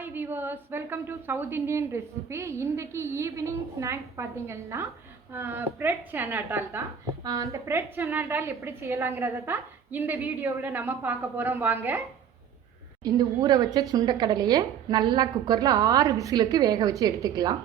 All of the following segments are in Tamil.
Hi viewers welcome to south Indian recipe இன்றைக்கி ஈவினிங் ஸ்நாக்ஸ் பார்த்தீங்கன்னா ப்ரெட் செனாட்டால் தான். அந்த ப்ரெட் சனாட்டால் எப்படி செய்யலாங்கிறத தான் இந்த வீடியோவில் நம்ம பார்க்க போகிறோம் வாங்க. இந்த ஊற வச்ச சுண்டக்கடலையை நல்லா குக்கரில் ஆறு விசிலுக்கு வேக வச்சு எடுத்துக்கலாம்.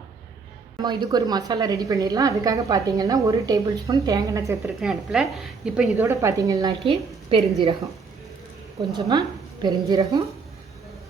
நம்ம இதுக்கு ஒரு மசாலா ரெடி பண்ணிடலாம். அதுக்காக பார்த்தீங்கன்னா ஒரு டேபிள் ஸ்பூன் தேங்காய் சேர்த்துருக்கேன் அடுப்பில் இப்போ இதோட பார்த்தீங்கன்னாக்கி பெருஞ்சீரகம். கொஞ்சமாக பெருஞ்சீரகம்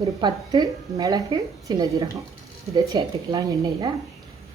ஒரு பத்து மிளகு சின்ன ஜீரகம். இதை சேர்த்துக்கலாம் எண்ணெயில்.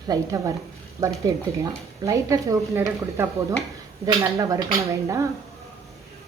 லைட்டாக வறு வறுத்து எடுத்துக்கலாம். லைட்டாக சிவப்பு நிறம் கொடுத்தா போதும். இதை நல்லா வறுக்கணும் வேண்டாம்.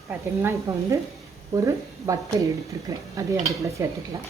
பார்த்திங்கன்னா இப்போ வந்து ஒரு வத்தல் எடுத்துருக்குறேன். அதையும் அதுக்குள்ளே சேர்த்துக்கலாம்.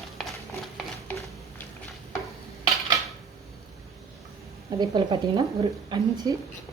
அதே போல் பார்த்திங்கன்னா ஒரு அஞ்சு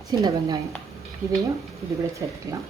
சின்ன வெங்காயம். இதையும் இது கூட சேர்த்துக்கலாம்.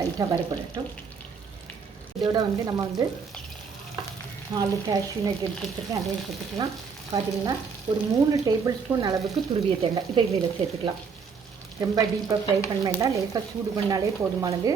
லைட்டாக வறுப்படட்டும். இதோட வந்து நம்ம வந்து நாலு கேஷ்யூ நட் எடுத்து அதையும் சேர்த்துக்கலாம் பார்த்தீங்கன்னா ஒரு மூணு டேபிள் ஸ்பூன் அளவுக்கு துருவிய தேங்காய். இதை இதில் சேர்த்துக்கலாம். ரொம்ப டீப்பாக ஃப்ரை பண்ண வேண்டாம். லேசாக சூடு பண்ணாலே போதுமானது.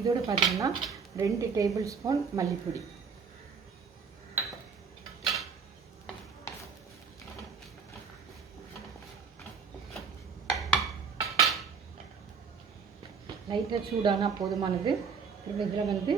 இதோட பார்த்தீங்கன்னா ரெண்டு டேபிள் ஸ்பூன் மல்லிப்பொடி. லைட்டாக சூடானா போதுமானது. திரும்ப இதில் வந்து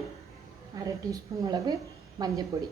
அரை டீஸ்பூன் அளவு மஞ்சள் பொடி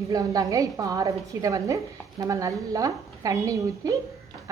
இவ்வளோ வந்தாங்க இப்போ ஆற வச்சு இதை வந்து நம்ம நல்லா தண்ணி ஊற்றி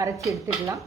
அரைச்சி எடுத்துக்கலாம்.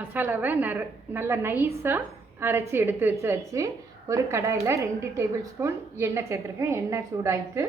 மசாலாவை நர நல்லா நைஸாக அரைச்சி எடுத்து வச்சாச்சு. ஒரு கடாயில் ரெண்டு டேபிள் ஸ்பூன் எண்ணெய் சேர்த்துருக்கேன். எண்ணெய் சூடாயிட்டு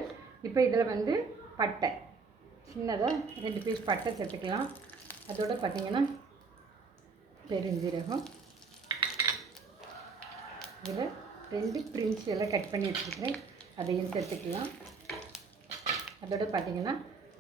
இப்போ இதில் வந்து பட்டை. சின்னதாக ரெண்டு பீஸ் பட்டை சேர்த்துக்கலாம். அதோட பார்த்திங்கன்னா பெருஞ்சீரகம். இதில் ரெண்டு பிரிஞ்சு எல்லாம் கட் பண்ணி வச்சுருக்கிறேன். அதையும் சேர்த்துக்கலாம். அதோட பார்த்தீங்கன்னா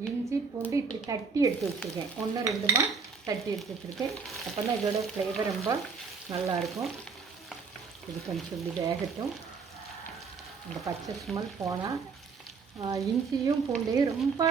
இஞ்சி பூண்டு இப்படி தட்டி எடுத்து வச்சுருக்கேன். ஒன்று ரெண்டுமா தட்டி எடுத்து வச்சுருக்கேன். அப்போ தான் இதோட ஃப்ளேவர் ரொம்ப நல்லாயிருக்கும். இது கொஞ்சம் இப்படி வேகட்டும். அந்த பச்சை ஸ்மெல் போனால் இஞ்சியும் பூண்டையும் ரொம்ப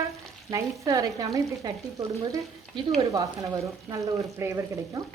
நைஸாக அரைக்காமல் இப்படி தட்டி போடும்போது இது ஒரு வாசனை வரும். நல்ல ஒரு ஃப்ளேவர் கிடைக்கும்.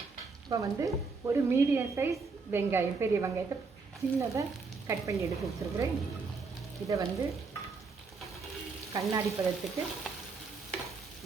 இப்போ வந்து ஒரு மீடியம் சைஸ் வெங்காயம் பெரிய வெங்காயத்தை சின்னதாக கட் பண்ணி எடுத்து வச்சுருக்குறேன். இதை வந்து கண்ணாடி பதத்துக்கு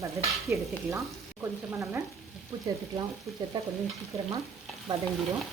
வதக்கி எடுத்துக்கலாம். கொஞ்சமாக நம்ம உப்பு சேர்த்துக்கலாம். உப்பு சேர்த்தா கொஞ்சம் சீக்கிரமாக வதங்கிடும்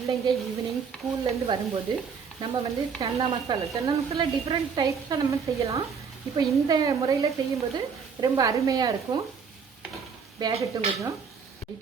இல்லைங்க ஈவினிங் ஸ்கூல்லேருந்து வரும்போது நம்ம வந்து சன்னா மசாலா சன்னா மசாலா டிஃப்ரெண்ட் டைப்ஸாக நம்ம செய்யலாம். இப்போ இந்த முறையில் செய்யும்போது ரொம்ப அருமையாக இருக்கும். வேகட்டும் கொஞ்சம்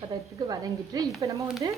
பதத்துக்கு வதங்கிட்டு இப்போ நம்ம வந்து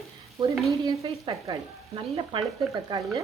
ஒரு மீடியம் சைஸ் தக்காளி நல்ல பழுத்த தக்காளியை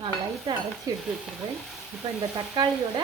நான் லைட்டாக அரைச்சி எடுத்து வச்சுருக்கேன் இப்போ இந்த தக்காளியோட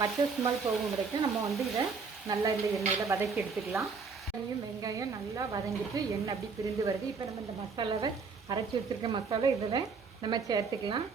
பச்சை ஸ்மெல் போகும் வரைக்கும் நம்ம வந்து இதை நல்லா இந்த எண்ணெயில் வதக்கி எடுத்துக்கலாம். வெங்காயம் வெங்காயம் நல்லா வதங்கிட்டு எண்ணெய் அப்படி பிரிந்து வருது. இப்போ நம்ம இந்த மசாலாவை அரைச்சி வச்சுருக்க மசாலா இதில் நம்ம சேர்த்துக்கலாம்.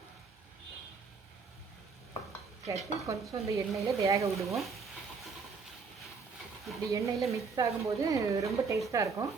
சேர்த்து கொஞ்சம் இந்த எண்ணெயில் வேக விடுவோம். இப்படி எண்ணெயில் மிக்ஸ் ஆகும்போது ரொம்ப டேஸ்ட்டாக இருக்கும்.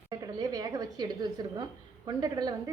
கொண்டக்கடலையே வேக வச்சு எடுத்து வச்சுருக்கோம் கொண்டக்கடலை வந்து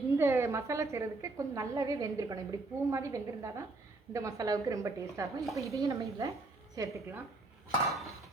இந்த மசாலா செய்கிறதுக்கு கொஞ்சம் நல்லாவே வெந்திருக்கணும். இப்படி பூ மாதிரி வெந்திருந்தால் தான் இந்த மசாலாவுக்கு ரொம்ப டேஸ்ட்டாக இருக்கும். இப்போ இதையும் நம்ம இதில் சேர்த்துக்கலாம்.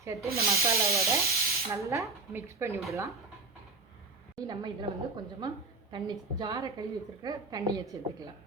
சேர்த்து இந்த மசாலாவோட நல்லா மிக்ஸ் பண்ணி விடலாம். நம்ம இதில் வந்து கொஞ்சமாக தண்ணி ஜாரை கழுவி வச்சுருக்க தண்ணியை சேர்த்துக்கலாம்.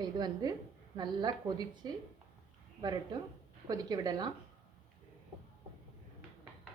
இப்போ இது வந்து நல்லா கொதித்து வரட்டும். கொதிக்க விடலாம்.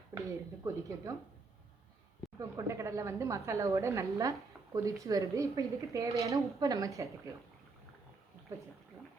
இப்படியே இருந்து கொதிக்கட்டும். இப்போ கொண்டக்கடலை வந்து மசாலாவோட நல்லா கொதித்து வருது. இப்போ இதுக்கு தேவையான உப்பை நம்ம சேர்த்துக்கலாம். உப்பை சேர்த்துக்கலாம்.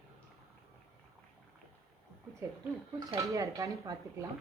உப்பு சேர்த்து உப்பு சரியாக இருக்கான்னு பார்த்துக்கலாம்.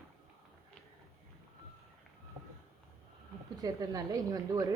உப்பு சேர்த்ததுனால இனி வந்து ஒரு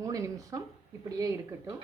மூணு நிமிஷம் இப்படியே இருக்கட்டும்.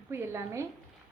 உப்பு எல்லாமே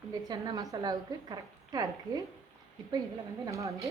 இந்த சென்னை மசாலாவுக்கு கரெக்டாக இருக்குது இப்போ இதில் வந்து நம்ம வந்து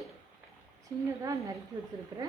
சின்னதாக நறுக்கி வச்சுருக்கிற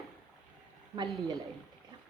மல்லி இலை எடுத்துக்கலாம்.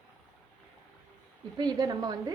இப்போ இதை நம்ம வந்து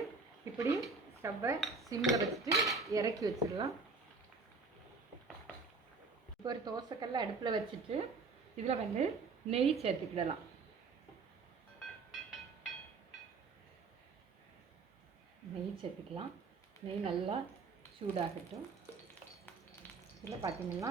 இப்படி ஸ்டவ்வை சிம்மில் வச்சுட்டு இறக்கி வச்சிடலாம். இப்போ ஒரு தோசைக்கல்ல அடுப்பில் வச்சுட்டு இதில் வந்து நெய் சேர்த்துக்கிடலாம். நெய் சேர்த்துக்கலாம். நெய் நல்லா சூடாகட்டும். இதில் பார்த்தீங்கன்னா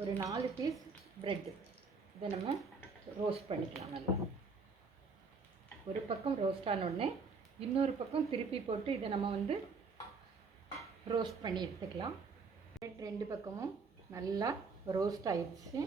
ஒரு நாலு பீஸ் ப்ரெட்டு இதை நம்ம ரோஸ்ட் பண்ணிக்கலாம் நல்லா. ஒரு பக்கம் ரோஸ்ட் ஆனோடனே இன்னொரு பக்கம் திருப்பி போட்டு இதை நம்ம வந்து ரோஸ்ட் பண்ணி எடுத்துக்கலாம். ப்ரெட் ரெண்டு பக்கமும் நல்லா ரோஸ்ட் ஆயிடுச்சு.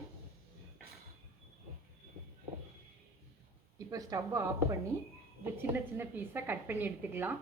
இப்போ ஸ்டவ் ஆஃப் பண்ணி இது சின்ன சின்ன பீஸாக கட் பண்ணி எடுத்துக்கலாம்.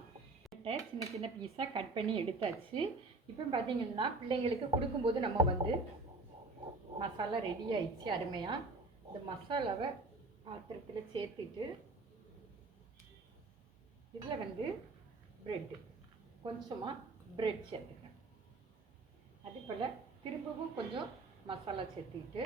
சின்ன சின்ன பீஸாக கட் பண்ணி எடுத்தாச்சு. இப்போ பார்த்தீங்கன்னா பிள்ளைங்களுக்கு கொடுக்கும்போது நம்ம வந்து மசாலா ரெடி ஆயிடுச்சு அருமையாக இந்த மசாலாவை பாத்திரத்தில் சேர்த்துட்டு இதில் வந்து ப்ரெட்டு கொஞ்சமாக ப்ரெட் சேர்த்துக்கிறேன் அதே போல் திரும்பவும் கொஞ்சம் மசாலா சேர்த்துக்கிட்டு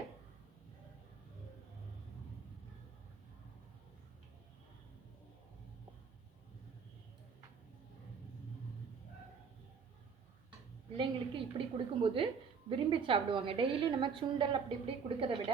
பிள்ளைங்களுக்கு இப்படி கொடுக்கும்போது விரும்பி சாப்பிடுவாங்க. டெய்லி நம்ம சுண்டல் அப்படி இப்படி கொடுக்கறத விட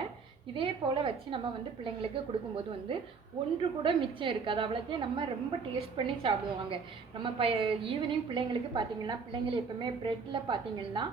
இதே போல் வச்சு நம்ம வந்து பிள்ளைங்களுக்கு கொடுக்கும்போது வந்து ஒன்று கூட மிச்சம் இருக்காது. அவ்வளோத்தையும் நம்ம ரொம்ப டேஸ்ட் பண்ணி சாப்பிடுவாங்க. நம்ம ப ஈவினிங் பிள்ளைங்களுக்கு பார்த்தீங்கன்னா பிள்ளைங்கள் எப்பவுமே ப்ரெட்டில் பார்த்தீங்கன்னா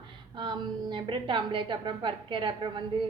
ப்ரெட் ஆம்லேட் அப்புறம் பர்கர் அப்புறம் வந்து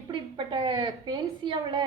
இப்படிப்பட்ட ஃபேன்சியாக உள்ள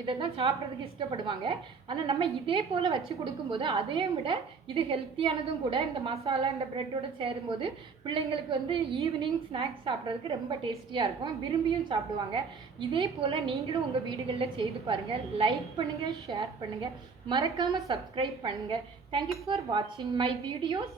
இதெல்லாம் சாப்பிட்றதுக்கு இஷ்டப்படுவாங்க. ஆனால் நம்ம இதே போல் வச்சு கொடுக்கும்போது அதே விட இது ஹெல்த்தியானதும் கூட இந்த மசாலா இந்த ப்ரெட்டோட சேரும்போது பிள்ளைங்களுக்கு வந்து ஈவினிங் ஸ்நாக்ஸ் சாப்பிட்றதுக்கு ரொம்ப டேஸ்டியாக இருக்கும். விரும்பியும் சாப்பிடுவாங்க. இதே போல் நீங்களும் உங்கள் வீடுகளில் செய்து பாருங்கள் லைக் பண்ணுங்கள் ஷேர் பண்ணுங்கள் மறக்காமல் சப்ஸ்கிரைப் பண்ணுங்கள் தேங்க்யூ ஃபார் வாட்சிங் மை வீடியோஸ்